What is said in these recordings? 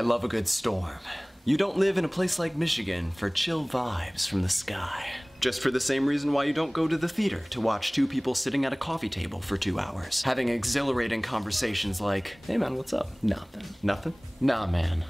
love a good storm. You don't live in a place like Michigan for chill vibes from the sky. Just for the same reason why you don't go to the theater to watch two people sitting at a coffee table for two hours, having exhilarating conversations like, hey man, what's up? Nothing. Nothing? Nah, man.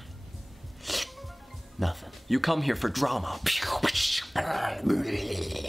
Nothing. You come here for drama.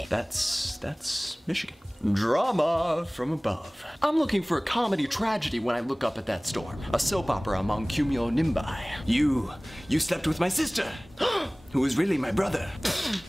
That's, that's Michigan. Drama from above. I'm looking for a comedy tragedy when I look up at that storm. A soap opera among cumulonimbi. You, you slept with my sister, who was really my brother,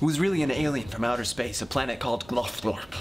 who was really an alien from outer space, a planet called Gloflorp.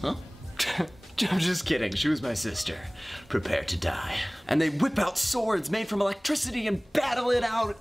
Huh? I'm just kidding. She was my sister. Prepare to die. And they whip out swords made from electricity and battle it out.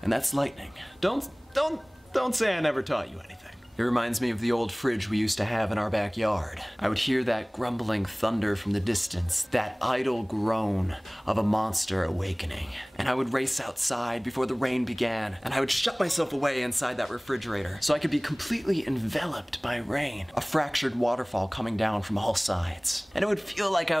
And that's lightning. Don't, don't, don't say I never taught you anything. It reminds me of the old fridge we used to have in our backyard. I would hear that grumbling thunder from the distance, that idle groan of a monster awakening. And I would race outside before the rain began, and I would shut myself away inside that refrigerator so I could be completely enveloped by rain, a fractured waterfall coming down from all sides. And it would feel like I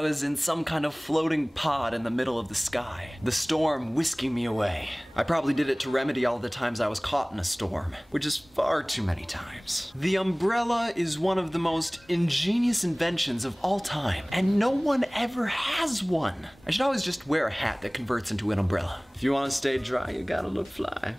was in some kind of floating pod in the middle of the sky, the storm whisking me away. I probably did it to remedy all the times I was caught in a storm, which is far too many times. The umbrella is one of the most ingenious inventions of all time, and no one ever has one. I should always just wear a hat that converts into an umbrella. If you want to stay dry, you gotta look fly.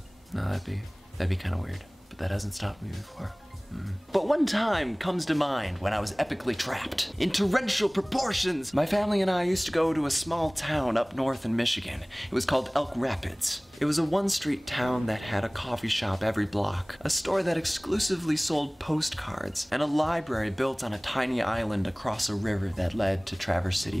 No, that'd be, that'd be kind of weird, but that hasn't stopped me before. Mm-hmm. But one time comes to mind when I was epically trapped. In torrential proportions, my family and I used to go to a small town up north in Michigan. It was called Elk Rapids. It was a one street town that had a coffee shop every block, a store that exclusively sold postcards, and a library built on a tiny island across a river that led to Traverse City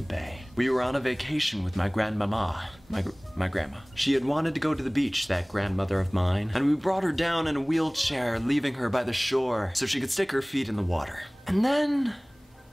Bay. We were on a vacation with my grandmama, my, my grandma. She had wanted to go to the beach, that grandmother of mine, and we brought her down in a wheelchair, leaving her by the shore so she could stick her feet in the water. And then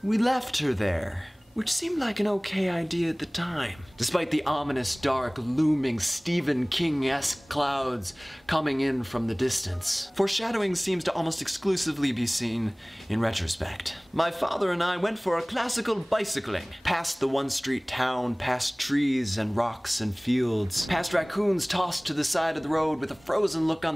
we left her there, which seemed like an okay idea at the time, despite the ominous, dark, looming Stephen King-esque clouds coming in from the distance. Foreshadowing seems to almost exclusively be seen in retrospect. My father and I went for a classical bicycling, past the one-street town, past trees and rocks and fields, past raccoons tossed to the side of the road with a frozen look on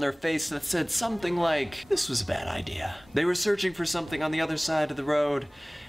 their face that said something like, this was a bad idea. They were searching for something on the other side of the road,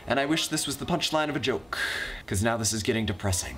and I wish this was the punchline of a joke, because now this is getting depressing.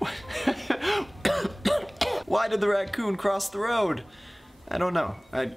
Why did the raccoon cross the road? I don't know. I.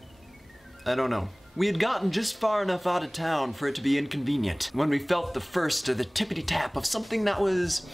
I don't know. We had gotten just far enough out of town for it to be inconvenient when we felt the first of the tippity tap of something that was.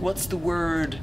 what's the word?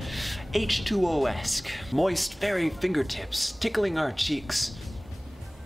H2O esque. Moist, fairy fingertips, tickling our cheeks.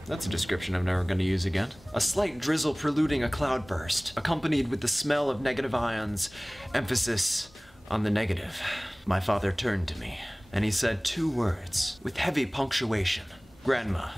That's a description I'm never going to use again. A slight drizzle preluding a cloudburst, accompanied with the smell of negative ions, emphasis on the negative. My father turned to me, and he said two words, with heavy punctuation Grandma,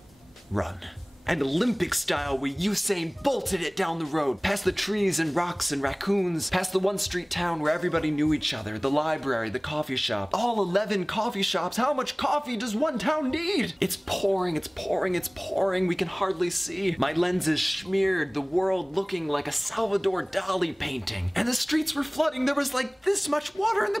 run. And Olympic style, we Usain bolted it down the road, past the trees and rocks and raccoons, past the one street town where everybody knew each other, the library, the coffee shop, all 11 coffee shops. How much coffee does one town need? It's pouring, it's pouring, it's pouring. We can hardly see. My lenses smeared, the world looking like a Salvador Dali painting. And the streets were flooding. There was like this much water in the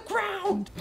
ground.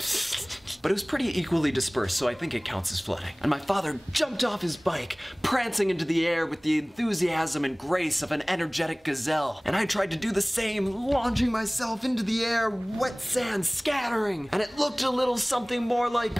but it was pretty equally dispersed, so I think it counts as flooding. And my father jumped off his bike, prancing into the air with the enthusiasm and grace of an energetic gazelle. And I tried to do the same, launching myself into the air, wet sand scattering. And it looked a little something more like,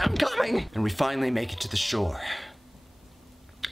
I'm coming. And we finally make it to the shore.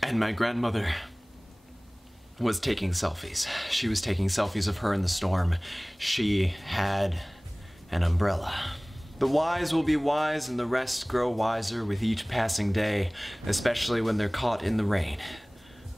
And my grandmother was taking selfies. She was taking selfies of her in the storm. She had an umbrella. The wise will be wise and the rest grow wiser with each passing day, especially when they're caught in the rain.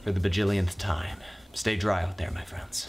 For the bajillionth time. Stay dry out there, my friends.